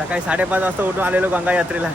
सकाळी साडेपाच वाजता उठून आलेलो गंगा यात्रेला.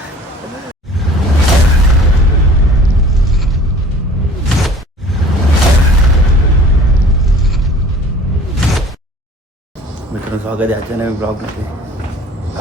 मित्रांनो स्वागत आहे आजच्या नवीन ब्लॉगमध्ये.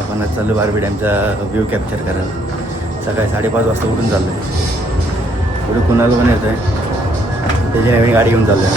आपण आज चाललो बारबी डॅमचा व्ह्यू कॅप्चर करायला. सकाळी साडेपाच वाजता उठून चाललो आहे. पुढे कुणाला पण येतो आहे त्याची नवीन गाडी घेऊन चाललो आहे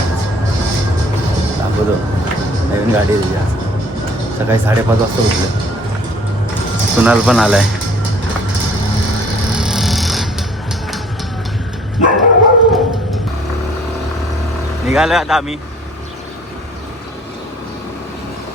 दाखवतो. नवीन गाडी त्याची सकाळी साडेपाच वाजता उठलं कुणाल पण आलाय. निघालो आता आम्ही.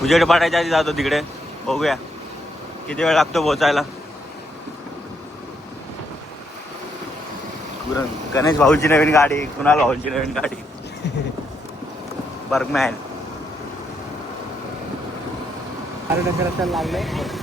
उजेड पाडायच्या आधी जातो तिकडे. बघूया. किती वेळ लागतो पोचायला गणेश भाऊची नवीन गाडी कुणाल भाऊची नवीन गाडी. बर्गमॅन लागले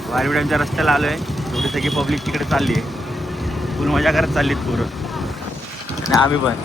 वारविड्यांच्या रस्त्याला आलो आहे थोडी सगळी पब्लिक तिकडे चालली आहे. फुल मजा करत चाललीत पोरं. आणि आम्ही पण.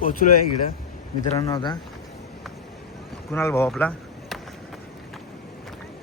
पोचलो आहे इकडं. मित्रांनो आता. कुणाल भाऊ आपला.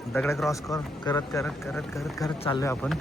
दगड क्रॉस कर करत करत करत करत करत चाललोय आपण.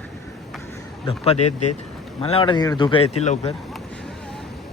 धप्पा देत देत. मला वाटत इकडे धुकं येतील लवकर.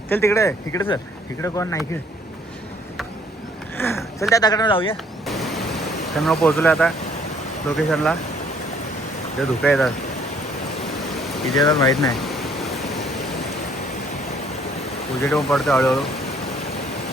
चल तिकडे तिकडे चल. तिकडे कोण नाही खेळ. चल त्या दगडानं जाऊया. त्यांना पोहोचलो आता लोकेशनला ते धुका येतात. किती येतात माहीत नाही. उजेड पण पडतो हळूहळू.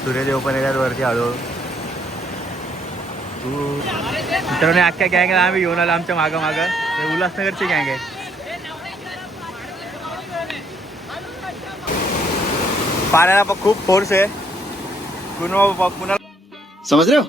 सूर्यदेव पण येतात वरती हळूहळू. तू मित्रांनो अख्ख्या गँग आम्ही घेऊन आलो आमच्या मागं मागं ते उल्हासनगरची गँग आहे. पाण्याला पण खूप फोर्स आहे. कुणा कुणाला समझ रहे हो?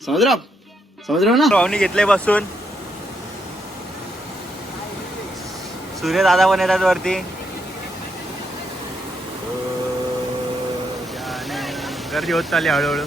समझ रहे हो समझ रहे हो ना? भाऊनी घेतले बसून. सूर्य दादा पण येतात वरती. गर्दी होत चालली हळूहळू.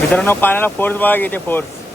मित्रांनो पाण्याला फोर्स बघा किती फोर्स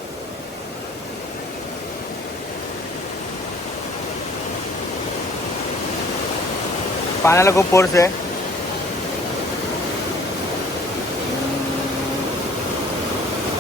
पाण्याला खूप फोर्स आहे.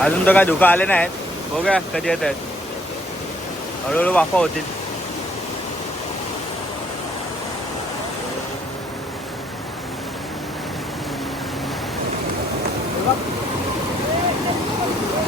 अजून तर काय धुका आले नाहीत. बघूया कधी येत आहेत. हळूहळू वाफा होतील.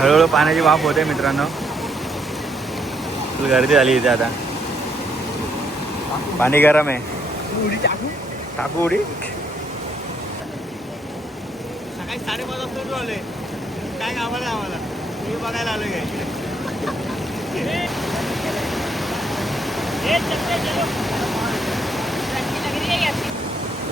हळूहळू पाण्याची वाफ होते मित्रांनो. फुल गर्दी झाली इथे आता. पाणी गरम आहे. टाकू उडी. सकाळी साडेपाच वाजता उठून आलोय. काय आम्हाला आम्हाला. मी बघायला आलोय काय?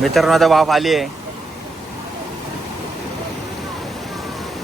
मित्रांनो आता वाफ आली आहे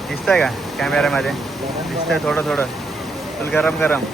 दिसतंय का कॅमेऱ्यामध्ये दिसतंय थोडं थोडं. फुल गरम गरम.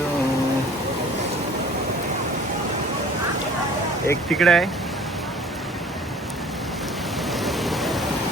जाने एक तिकडे आहे.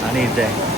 आणि इथे आहे.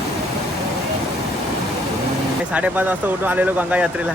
साडेपाच वाजता उठून आलेलो गंगा यात्रेला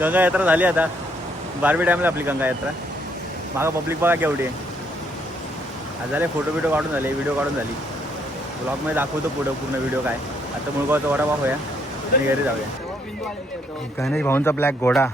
गंगा यात्रा झाली आता. बारबी डॅमला आपली गंगा यात्रा मागं पब्लिक बघा केवढी आहे. आज झाले फोटो बिटो काढून झाले व्हिडिओ काढून झाली. ब्लॉगमध्ये दाखवतो पुढं पूर्ण व्हिडिओ काय. आता मुळगावचा वडापाव होया. आणि घरी जाऊया. गणेश भाऊंचा ब्लॅक घोडा.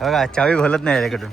बघा चावी खोलत नाही याच्याकडून.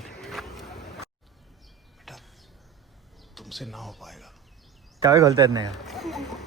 तुमसे ना हो पाएगा चावी खोलता येत नाही. का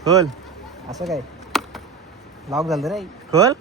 खोल. असं काय? लॉक झालं रे खोल.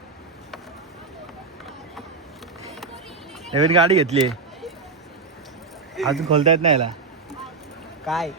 नवीन गाडी घेतली. अजून खोलता येत नाही याला. काय?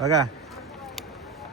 बघा.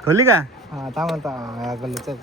खोलली का? हा थांब आता गल्लीचं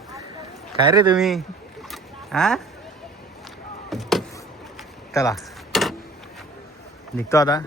काय रे तुम्ही? हा? चला. निघतो आता.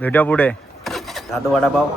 भेटूया पुढे. खातो वडापाव.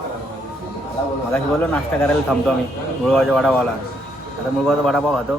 मला बोललो नाश्ता करायला थांबतो आम्ही मुळगावच्या वडापावला. आता मुळगावचा वडापाव खातो.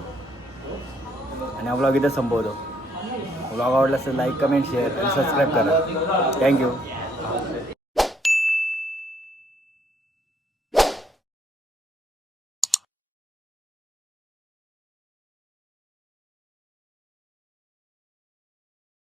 आणि ब्लॉग इथं संपवतो. ब्लॉग आवडला असेल लाईक कमेंट शेअर आणि सबस्क्राईब करा. Thank you